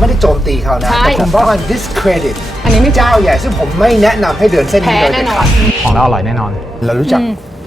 ไม่ได้โจมตีเขานะ ใช่ แต่ผมว่ามัน discredit อันนี้ไม่เจ้าใหญ่ซึ่งผมไม่แนะนำให้เดินเส้นนี้แพ้เลยแน่เด็ดนอขานดของเราอร่อยแน่นอน เรารู้จัก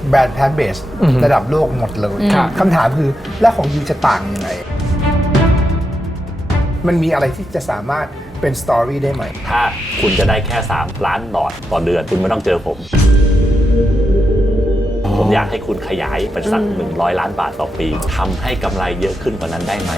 แบรนด์แพนเบสอืมระดับโลกหมดเลยครับคำถามคือ แล้วของยูจะต่างยังไง มันมีอะไรที่จะสามารถเป็นสตอรี่ได้ไหม ถ้าคุณจะได้แค่ 3 ล้านหลอดต่อเดือน คุณไม่ต้องเจอผม ผมอยากให้คุณขยายเป็นสักหนึ่งร้อยล้านบาทต่อปีทำให้กำไรเยอะขึ้นกว่านั้นได้ไหม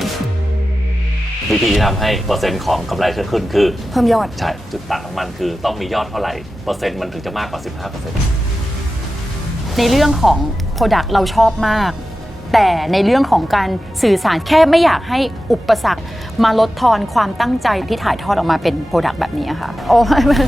วิธีที่ทำให้เปอร์เซ็นต์ของกำไรเพิ่มขึ้นคือเพิ่มยอด ใช่จุดต่างของมันคือต้องมียอดเท่าไหร่เปอร์เซ็นต์มันถึงจะมากกว่า 15%ในเรื่องของ Product เราชอบมาก แต่ในเรื่องของการสื่อสารแค่ไม่อยากให้อุปสรรค มาลดทอนความตั้งใจที่ถ่ายทอดออกมาเป็น Product แบบนี้ค่ะ โอ้ไม่ไม่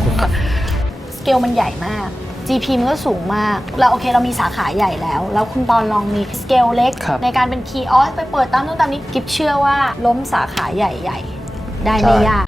สเกลมันใหญ่มาก GP มันก็สูงมากแล้วโอเคเรามีสาขาใหญ่แล้ว แล้วคุณตอนลองมีสเกลเล็ก ครับ ในการเป็นคีย์ออสไปเปิดตามนู้นตามนี้ กิฟเชื่อว่าล้มสาขาใหญ่ ๆ ได้ไม่ใช่ยาก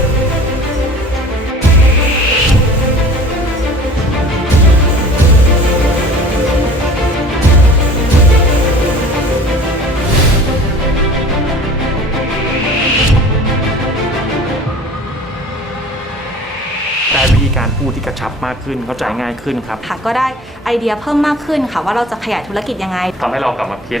ได้วิธีการพูดที่กระชับมากขึ้น เข้าใจง่ายขึ้นครับ ค่ะก็ได้ไอเดียเพิ่มมากขึ้นค่ะ ว่าเราจะขยายธุรกิจยังไง ทำให้เรากลับมาคิด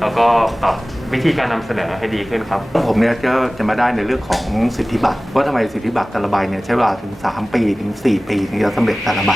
แล้วก็ปรับวิธีการนำเสนอให้ดีขึ้นครับ ผมเนี่ยก็จะมาได้ในเรื่องของสิทธิบัตรว่าทำไมสิทธิบัตรแต่ละใบเนี่ยใช้เวลาถึง 3 ปีถึง 4 ปีถึงจะสำเร็จแต่ละใบ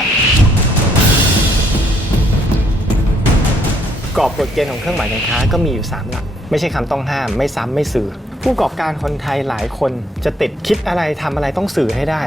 กรอบกฎเกณฑ์ของเครื่องหมายการค้าก็มีอยู่ 3 หลัก ไม่ใช่คำต้องห้าม ไม่ซ้ำไม่สื่อ ผู้ประกอบการคนไทยหลายคนจะติดคิดอะไรทำอะไรต้องสื่อให้ได้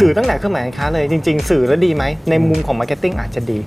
สื่อตั้งแต่เครื่องหมายการค้าเลยจริง ๆ สื่อแล้วดีไหมในมุมของมาร์เก็ตติ้งอาจจะดี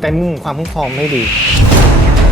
แต่มุมของความคุ้มครองไม่ดีค